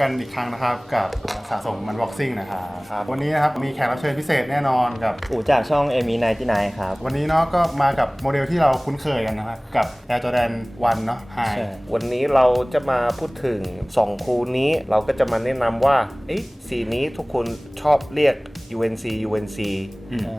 กันอีกครั้งนะครับกับสะสมมันบ็อกซิ่งนะครับวันนี้นะครับมีแขกรับเชิญพิเศษแน่นอนกับ อูจากช่องเอมี่ไนที่ไนครับ วันนี้เนาะก็มากับโมเดลที่เราคุ้นเคยกันนะครับกับ Air Jordan 1เนาะไฮใช่วันนี้เราจะมาพูดถึง 2 คูนี้เราก็จะมาแนะนำว่าเอ๊ะสีนี้ทุกคนชอบเรียก UNC UNC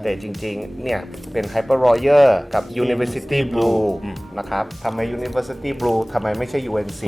แต่จริงๆ เนี่ย เป็น Hyper Royer กับ University Blue อืมนะครับทำไม University Blue ทำไมไม่ใช่ UNC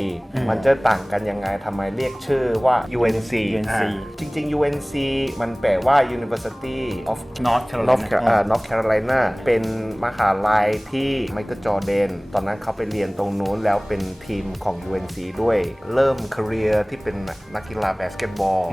มันจะต่างกันยังไงทำไมเรียกชื่อว่า UNC UNC อ่าจริง ๆ UNC มันแปลว่า University of North Carolina North Car- อ่า North Carolina เป็นมหาลัยที่ไมเคิลจอร์แดนตอนนั้นเขาไปเรียนตรงนู้นแล้วเป็นทีมของ UNC ด้วย เริ่มค a เรียที่เป็นนักกีฬาบาสเกตบอล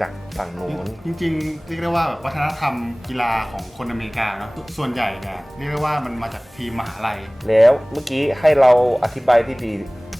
จากฝั่งนู้นจริงๆเรียกได้ว่าแบบวัฒนธรรมกีฬาของคนอเมริกาเนาะส่วนใหญ่เนี่ยเรียกได้ว่ามันมาจากทีมมหาลัย แล้วเมื่อกี้ให้เราอธิบายที่ดี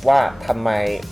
ว่าทำไม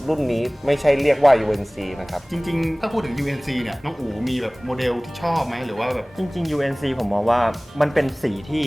รุ่นนี้ไม่ใช่เรียกว่า UNC นะครับ จริงๆ ถ้าพูดถึง UNC เนี่ยน้องอูมีแบบโมเดลที่ชอบไหมหรือว่าแบบจริง ๆ UNC ผมมองว่ามันเป็นสีที่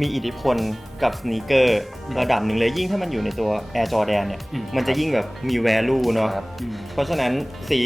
มีอิทธิพลกับสนีกเกอร์ระดับหนึ่งเลยยิ่งถ้ามันอยู่ในตัว Air Jordan เนี่ย อืม มันจะยิ่งแบบมี value เนาะครับอืม เพราะฉะนั้นสี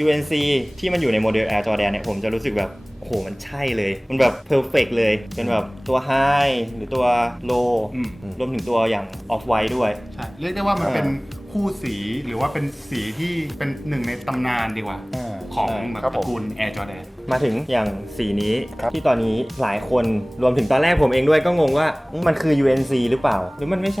UNC ที่มันอยู่ในโมเดล Air Jordan เนี่ยผมจะรู้สึกแบบโอ้โหมันใช่เลย มันแบบ perfect เลย เป็นแบบตัว high หรือตัว low อืม รวมถึงตัวอย่าง off white ด้วย ใช่ เรียกได้ว่ามันอ่าเป็น คู่สีหรือว่าเป็นสีที่เป็นหนึ่งในตำนานดีกว่า อ่า ของใช่แบบครับตผม ระกูล Air Jordan มาถึงอย่างสีนี้ครับ ที่ตอนนี้หลายคนรวมถึงตอนแรกผมเองด้วยก็งงว่ามันคือ UNC หรือเปล่า หรือมันไม่ใ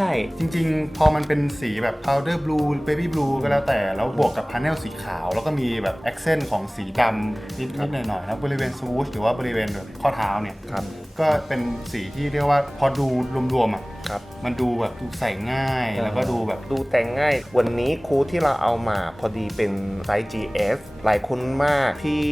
ช่ จริงๆ พอมันเป็นสีแบบ powder blue baby blue ก็แล้วแต่ แล้วบวกกับพา n เนลสีขาว แล้วก็มีแบบ accent ของสีดำนิดๆหน่อยๆนะบริเวณ swoosh หรือว่าบริเวณแบบข้อเท้าเนี่ย ครับก็เป็นสีที่เรียกว่าพอดูรวมๆอะครับ มันดูแบบดูใส่ง่ายอ่าแล้วก็ดูแบบ ดูแต่งง่าย วันนี้ครูที่เราเอามาพอดีเป็นไซส์ GS หลายคนมากที่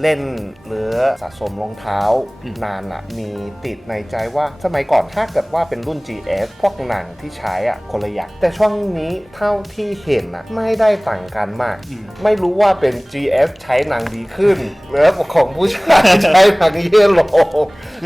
เล่นหรือสะสมรองเท้าอืมนานอะมีติดในใจว่าสมัยก่อนถ้าเกิดว่าเป็นรุ่น GS พวกหนังที่ใช้อะคนละอย่างแต่ช่วงนี้เท่าที่เห็นอะไม่ได้ต่างกันมากอืมไม่รู้ว่าเป็น GS ใช้หนังดีขึ้นหรือของผู้ชายใช้หนังเยลโล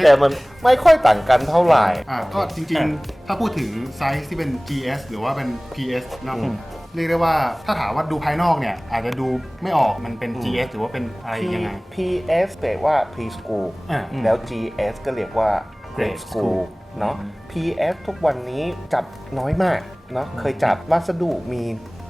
แต่มันไม่ค่อยต่างกันเท่าไหร่ อ่าก็จริงๆ ถ้าพูดถึงไซส์ที่เป็น GS หรือว่าเป็น PS นะอืม เรียกได้ว่าถ้าถามว่าดูภายนอกเนี่ย อาจจะดูไม่ออกมันเป็น GS หรือว่าเป็นอะไร P ยังไง PS แปลว่า preschool อ่าแล้ว GS ก็เรียกว่า grade school เนาะ PS ทุกวันนี้จับน้อยมากเนาะเคยจับวัสดุมี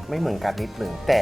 ไม่เหมือนกันนิดหนึ่งแต่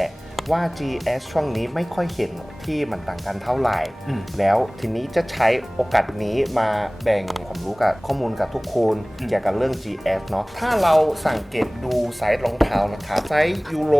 ว่า GS ช่วงนี้ไม่ค่อยเห็นที่มันต่างกันเท่าไหร่อืมแล้วทีนี้จะใช้โอกาสนี้มาแบ่งความรู้กับข้อมูลกับทุกคนอืมเกี่ยวกับเรื่อง GS เนาะ ถ้าเราสังเกตดูไซส์รองเท้านะครับไซส์ยูโร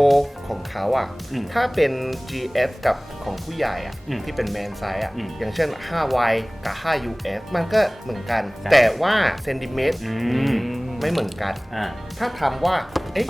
ของเขาอะอืมถ้าเป็น GS กับของผู้ใหญ่อะอืมที่เป็นแมนไซส์อะอืมอย่างเช่น 5Y กับ 5US มันก็เหมือนกันใช่แต่ว่าเซนติเมตรอืม ไม่เหมือนกัน อ่า ถ้าถามว่า เอ๊ะ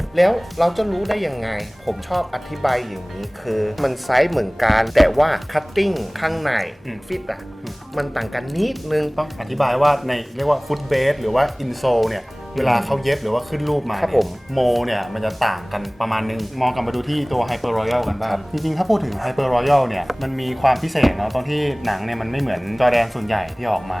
แล้วเราจะรู้ได้ยังไง ผมชอบอธิบายอย่างนี้คือ มันไซส์เหมือนกัน แต่ว่าคัตติ้งข้างในอืม ฟิตอะอืมมันต่างกันนิดนึง ต้องอธิบายว่าในเรียกว่าฟุตเบสหรือว่าอินโซเนี่ย เวลาเขาเย็บหรือว่าขึ้นรูปมาครับเนี่ยผมโมเนี่ยมันจะต่างกันประมาณนึง มองกลับมาดูที่ตัว Hyper Royal กันบ้าครังบจริงๆ ถ้าพูดถึง Hyper Royal เนี่ยมันมีความพิเศษเนาะตอนที่หนังเนี่ยมันไม่เหมือนจอแดนส่วนใหญ่ที่ออกมา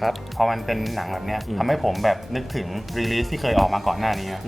ครับพอมันเป็นหนังแบบเนี้ยอืมทำให้ผมแบบนึกถึงรีลีสที่เคยออกมาก่อนหน้านี้นะ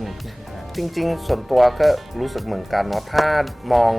จริงๆ ส่วนตัวก็รู้สึกเหมือนกันเนาะถ้ามอง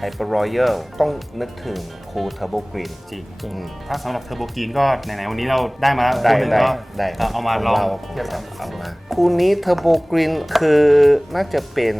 Hyper Royal ต้องนึกถึงคูเทอร์โบกรีนจริงอืมถ้าสำหรับเทอร์โบกีนก็ไหนๆวันนี้เราได้มาแล้วได้คู่หนึงได้ก็ได้เอามาลองขเทียบกับเอามาคู่นี้เทอร์โบกรีนคือน่าจะเป็น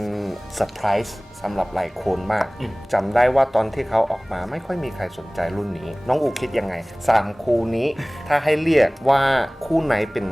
เซอร์ไพรส์สำหรับหลายคนมากอืมจำได้ว่าตอนที่เขาออกมาไม่ค่อยมีใครสนใจรุ่นนี้ น้องอูคิดยังไงสามคู่นี้ ถ้าให้เรียกว่าคู่ไหนเป็น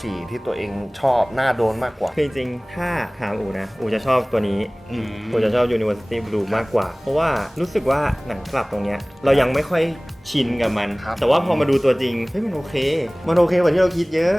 สีที่ตัวเองชอบน่าโดนมากกว่า คือจริงๆ ถ้าถามอูนะ อูจะชอบตัวนี้ อืม อูจะชอบ University Blue มากกว่า เพราะว่ารู้สึกว่าหนังกลับตรงเนี้ยเรายังไม่ค่อยชินกับมัน ครับ แต่ว่าพอมาดูตัวจริง เฮ้ยมันโอเค มันโอเคกว่าที่เราคิดเยอะ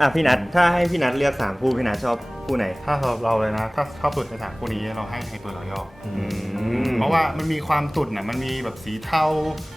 อะพี่นัทถ้าให้พี่นัทเลือก 3 คู่พี่นัทชอบ คู่ไหน ถ้าสำหรับเราเลยนะ ถ้าชอบสุดในสามคู่นี้เราให้ไฮเปอร์รอยัลมเพราะว่ามันมีความตุ่นน่ะมันมีแบบสีเทา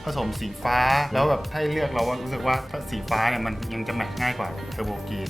ผสมสีฟ้า แล้วแบบให้เลือกเราว่ารู้สึกว่าถ้าสีฟ้าเนี่ยมันยังจะแมทง่ายกว่าเทอร์โบกีน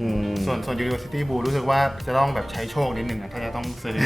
อืมส่วนส่วน University Blue รู้สึกว่าจะต้องแบบใช้โชคนิดนึงอะถ้าจะต้องซื้อ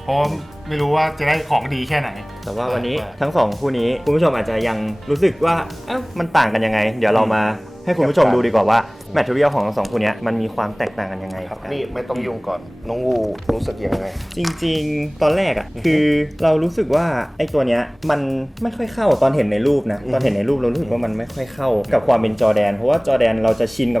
เพราะว่าไม่รู้ว่าจะได้ของดีแค่ไหน แต่ว่าวันนี้เปิดทั้งสองคู่นี้คุณผู้ชมอาจจะยังรู้สึกว่าเอ้ามันต่างกันยังไง เดี๋ยวเรามาให้คุณผู้ชมดูดีกว่าว่า แมทเทียลของทั้งสองคู่เนี้ยมันมีความแตกต่างกันยังไงครับนี่ไม่ต้องยุ่งก่อนน้องวูรู้สึกยังไง จริง ๆ ตอนแรกอะ่ะคือเรารู้สึกว่าไอ้ตัวเนี้ยมันไม่ค่อยเข้าตอนเห็นในรูปนะอืมตอนเห็นในรูปเรารู้สึกว่ามันไม่ค่อยเข้ากับความเป็นจอร์แดน เพราะว่าจอร์แดนเราจะชินกั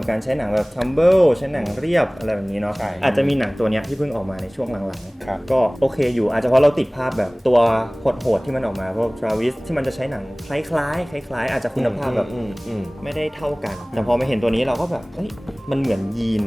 บการใช้หนังแบบทัมเบิลใช้หนังเรียบอะไรแบบนี้เนาะใช่อาจจะมีหนังตัวเนี้ยที่เพิ่งออกมาในช่วงหลังครับๆก็โอเคอยู่อาจจะเพราะเราติดภาพแบบตัวโหดๆที่มันออกมาพวกทราวิสที่มันจะใช้หนังคล้ายๆคล้ายๆ อาจจะคุณภาพแบบอืมอืมไม่ได้เท่ากันแต่พอมาเห็นตัวนี้เราก็แบบเอ้ยมันเหมือนยีน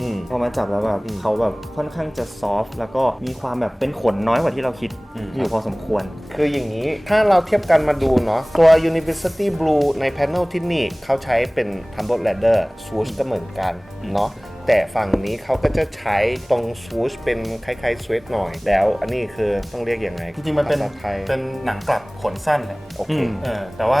อืม พอมาจับแล้วแบบอืมเขาแบบค่อนข้างจะซอฟต์แล้วก็มีความแบบเป็นขนน้อยกว่าที่เราคิดอยู่พอสมควร คืออย่างนี้ถ้าเราเทียบกันมาดูเนาะตัว University Blue ใน panel ที่นี่เขาใช้เป็น Tumble Ladder swoosh ก็เหมือนกันเนาะ แต่ฝั่งนี้เขาก็จะใช้ตรง swoosh เป็นคล้ายๆ sweat หน่อย แล้วอันนี้คือต้องเรียกยังไงจริงๆมันเป็นภาษาไทยเป็นหนังกลับขนสั้นแหละโอเคอืมเออแต่ว่า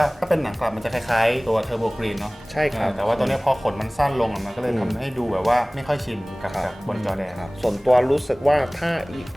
ถ้าเป็นหนังกลับมันจะคล้ายๆ ตัวเทอร์โบกรีนเนาะใช่ครับ เออแต่ว่าตัวเนี้ยพอขนมันสั้นลงอะมันก็เลยอืมทำให้ดูแบบว่าไม่ค่อยชินกับครับ กับบนจอแดนครับ ส่วนตัวรู้สึกว่าถ้า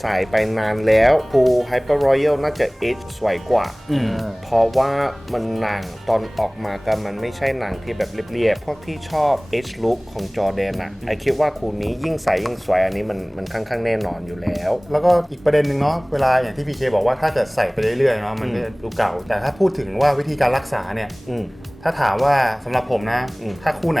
ใส่ไปนานแล้ว Blue Hyper Royal น่าจะ age สวยกว่า อืม เพราะว่ามันหนังตอนออกมากันมันไม่ใช่หนังที่แบบเรียบๆ พวกที่ชอบ H look ของจอแดนอะไอคิดว่าคู่นี้ยิ่งใส่ยิ่งสวยอันนี้มันมันค่อนข้างแน่นอนอยู่แล้ว แล้วก็อีกประเด็นหนึ่งเนาะเวลาอย่างที่พีเคบอกว่าถ้าเกิดใส่ไปเรื่อยๆเนาะมันก็จะดูเก่า แต่ถ้าพูดถึงว่าวิธีการรักษาเนี่ยอืม ถ้าถามว่าสำหรับผมนะ อืม ถ้าคู่ไห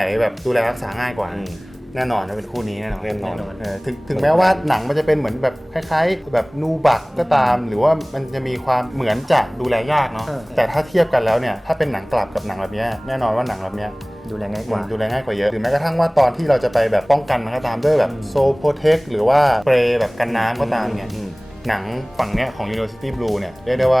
นแบบดูแลรักษาง่ายกว่า อืม แน่นอนจะเป็นคู่นี้แน่นอนแน่นอนเออถึงถึงแม้ว่าหนังมันจะเป็นเหมือนแบบคล้ายๆ แบบนูบักก็ตาม หรือว่ามันจะมีความเหมือนจะดูแลยากเนาะเออ แต่ถ้าเทียบกันแล้วเนี่ยถ้าเป็นหนังกลับกับหนังแบบเนี้ยแน่นอนว่าหนังแบบเนี้ย ดูแลง่ายกมัว่านดูแลง่ายกว่าเยอะหรือแม้กระทั่งว่าตอนที่เราจะไปแบบป้องกันมันก็ตามด้วยแบบโซโปรเทคหรือว่าสเปรย์แบบกันน้ำก็ตามเนี่ยอืมหนังฝั่งเนี้ยของ University Blue เนี่ยเรียกได้ว่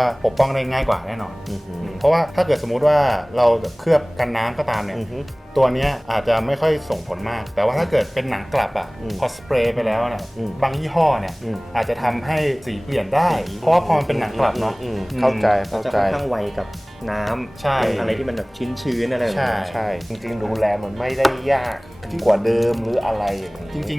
าปกป้องได้ง่ายกว่าแน่นอนอืมอืมเพราะว่าถ้าเกิดสมมุติว่าเราแบบเคลือบกันน้ำก็ตามเนี่ยอืมตัวเนี้ยอาจจะไม่ค่อยส่งผลมาก แต่ว่าถ้าเกิดเป็นหนังกลับอะอืมพอสเปรย์ไปแล้วเนี่ยอืมบางยี่ห้อเนี่ยอืมอาจจะทำให้สีเปลี่ยนได้ เพราะว่าพอมันเป็นหนังกลับเนาะอืมเข้าใจเราเข้าจะใจค่อนข้างไวกับ น้ำใช่ เป็นอะไรที่มันแบบชื้นๆอะไรแบบใช่นี้ใช่ จริงๆดูแลมันไม่ได้ยากกว่าเดิมหรืออะไรอย่างนี้จริงๆ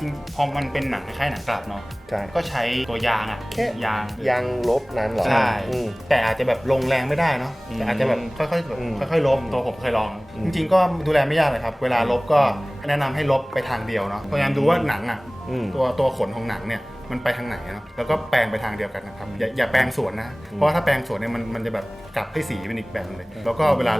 จริงๆพอมันเป็นหนังคล้ายๆหนังกลับเนาะใช่ ก็ใช้ตัวยางอะแค่ ยาง ยางลบนั้นเหรอใช่ อืม แต่อาจจะแบบลงแรงไม่ได้เนาะอืมแต่อาจจะแบบค่อยๆแบบอืมค่อยๆลบตัวผมเคยลอง อืมจริง ๆ ก็ดูแลไม่ยากเลยครับ เวลาลบก็ แนะนำให้ลบไปทางเดียวเนาะพยายามดูว่าหนังอะอืม ตัวตัวขนของหนังเนี่ยมันไปทางไหนเนาะแล้วก็แปลงไปทางเดียวกันนะครับอย่าอย่าแปลงสวนนะเพราะว่าถ้าแปลงสวนเนี่ยมันมันจะแบบกลับให้สีเป็นอีกแบบหนึ่งเลยแล้วก็เวลา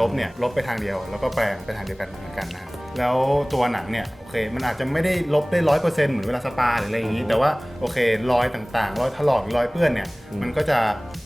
ลบเนี่ยลบไปทางเดียว แล้วก็แปลงไปทางเดียวกันเหมือนกันนะครับแล้วตัวหนังเนี่ยโอเค มันอาจจะไม่ได้ลบได้ร้อยเปอร์เซ็นต์เหมือนเวลาสปาหรืออะไรอย่างนี้ แต่ว่าโอเครอยต่างๆรอยถลอกหรือรอยเปื้อนเนี่ยมันก็จะ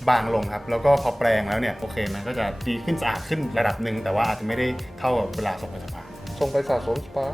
บางลงครับแล้วก็พอแปลงแล้วเนี่ยโอเคมันก็จะดีขึ้นสะอาดขึ้นระดับหนึ่งแต่ว่าอาจจะไม่ได้เท่ากับเวลาส่งไปสปา ส่งไปสะสมสปา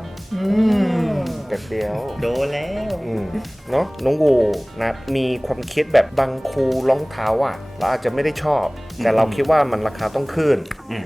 แต่เดียว โดนแล้วอืมเนาะน้องวูนะมีความคิดแบบบางคูรองเท้าอะ เราอาจจะไม่ได้ชอบ แต่เราคิดว่ามันราคาต้องขึ้น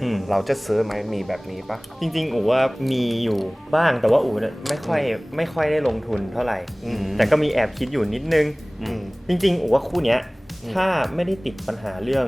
อืมเราจะซื้อไหมมีแบบนี้ปะจริง ๆอูว่ามีอยู่บ้างแต่ว่าอูเนี่ยไม่ค่อยไม่ค่อยได้ลงทุนเท่าไหร่อืมแต่ก็มีแอบคิดอยู่นิดนึงอืมจริง ๆอูว่าคู่เนี้ยอืมถ้าไม่ได้ติดปัญหาเรื่อง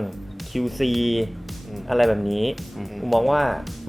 QC อืมอะไรแบบนี้อืมอูมองว่า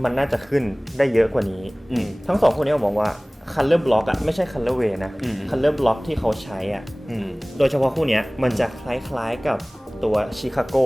มันน่าจะขึ้นได้เยอะกว่านี้อืมทั้งสองคนนี้ผมมองว่า Color Block อะไม่ใช่ Color Way นะอืม Color Block ที่เขาใช้อะอืมโดยเฉพาะคู่เนี้ยมันจะคล้ายๆกับตัวชิคาโก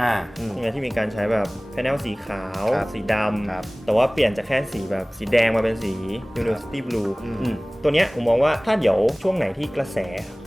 อ่าอืมใช่ไหมที่มีการใช้แบบแพนเนลสีขาวครับสีดครับำแต่ว่าเปลี่ยนจากแค่สีแบบสีแดงมาเป็นสี University Blue อืมอืมตัวเนี้ยผมมองว่าถ้าเดี๋ยวช่วงไหนที่กระแส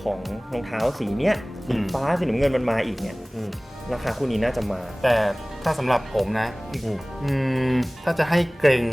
ของรองเท้าสีเนี้ยสีอืมฟ้าสีน้ำเงินมันมาอีกเนี่ยอืม ราคาคู่นี้น่าจะมาแต่ถ้าสำหรับผมนะ อืม อืม ถ้าจะให้เกรง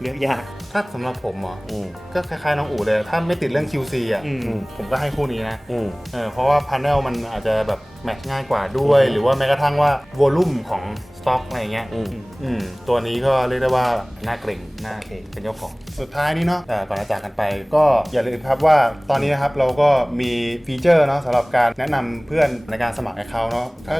เลือกยาก ถ้าสำหรับผมเหรออืมก็คล้ายๆน้องอู๋เลย ถ้าไม่ติดเรื่อง QC อะอืมอืมผมก็ให้คู่นี้นะอืม เออเพราะว่าพา n เนลมันอาจจะแบบแมทช์ง่ายกว่าด้วยอืมหรือว่าแม้กระทั่งว่าวอลลุ่มของสต็อกอะไรเงี้ยอืม อืมตัวนี้ก็เรียกได้ว่าน่าเกรงน่าโอเค เป็นเจ้าของ สุดท้ายนี้เนาะเอ่อก่อนจะจากกันไปก็อย่าลืมครับว่าตอนนี้นะครับเราก็มีฟีเจอร์เนาะสำหรับการแนะนำเพื่อนในการสมัคร Account เนาะถ้า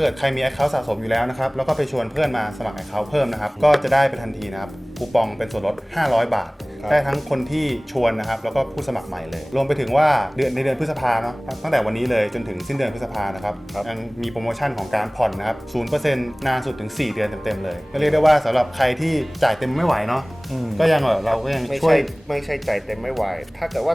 เกิดใครมี Account สะสมอยู่แล้วนะครับแล้วก็ไปชวนเพื่อนมาสมัคร Account เพิ่มนะครับก็จะได้ไปทันทีนะครับ คูปองเป็นส่วนลด 500 บาท ครับได้ทั้งคนที่ชวนนะครับ แล้วก็ผู้สมัครใหม่เลย รวมไปถึงว่าเดือนในเดือนพฤษภาเนาะตั้งแต่วันนี้เลยจนถึงสิ้นเดือนพฤษภานะครับครับ ยังมีโปรโมชั่นของการผ่อนนะครับ0%นานสุดถึง 4 เดือนเต็มๆเลยก็เรียกได้ว่าสำหรับใครที่จ่ายเต็มไม่ไหวเนาะอืม ก็ยังแบบเราก็ยังไม่ช่วใช่ย ไม่ใช่ใจเต็มไม่ไหว ถ้าเกิดว่า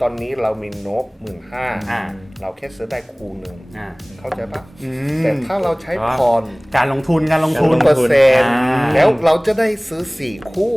ตอนนี้เรามีนกหมื่นห้าอ่า เราแค่ซื้อได้คูหนึ่งอ่า เข้าใจปะอืม แต่ถ้าเราใช้พรการลงทุนการลงทุน เปอร์เซ็นต์อ่า แล้วเราจะได้ซื้อสี่คู่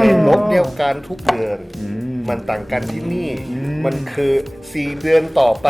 ในนกเดียวกันทุกเดือน มันต่างกันที่นี่ มันคือ4เดือนต่อไป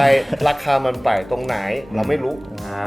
ราคามันไปตรงไหนเราไม่รู้ อ่า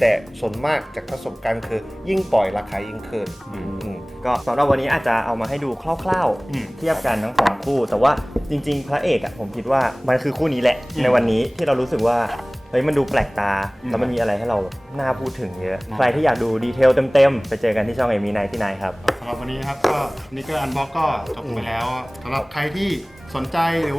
แต่ส่วนมากจากประสบการณ์คือยิ่งปล่อยราคายิ่งขึ้นอืม ก็สำหรับวันนี้อาจจะเอามาให้ดูคร่าวอืมๆเทียบกันทั้งสองคู่ แต่ว่าจริง ๆ พระเอกอะผมคิดว่ามันคือคู่นี้แหละอืมในวันนี้ที่เรารู้สึกว่าเฮ้ยมันดูแปลกตาอืมแล้วมันมีอะไรให้เราน่าพูดถึงเยอะอืมใครที่อยากดูดีเทลเต็มๆ ไปเจอกันที่ช่องเอมีไนที่ไนครับ สำหรับวันนี้นะครับก็นี่ก็อันบ็อกก็จบไปแล้วสำหรับใครที่สนใจหรือ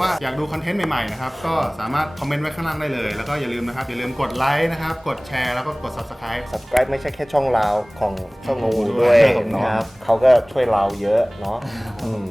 ว่าอยากดูคอนเทนต์ใหม่ๆนะครับก็สามารถคอมเมนต์ไว้ข้างล่างได้เลย แล้วก็อย่าลืมนะครับอย่าลืมกดไลค์นะครับกดแชร์แล้วก็กด subscribe subscribe ไม่ใช่แค่ช่องเราของช่องโนด้ด้ววยยครับเนาะครับเขาก็ช่วยเราเยอะเนาะอืม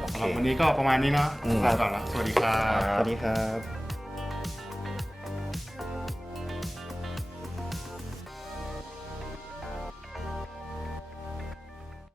โอสำเคหรับวันนี้ก็ประมาณนี้เนาะอืมลาก่อนละสวัสดีครับ สวัสดีครับ